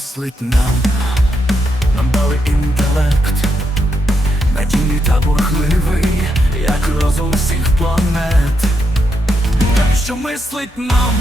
мислить нам, нам дали інтелект, надійний та бурхливий, як розум всіх планет. Так що мислить нам,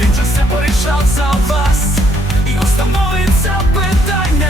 він же все порішав за вас. І остановиться питання,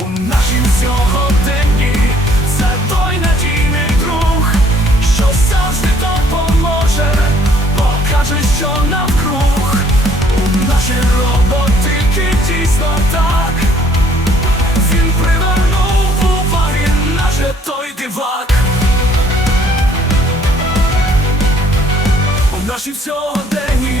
Наші сьогоденні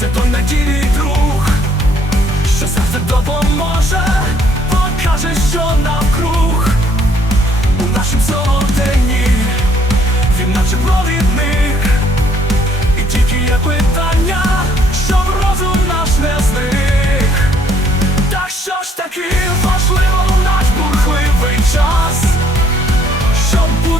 це той надійний друг, що серце допоможе, покаже, що навкруг. У нашім сьогоденні.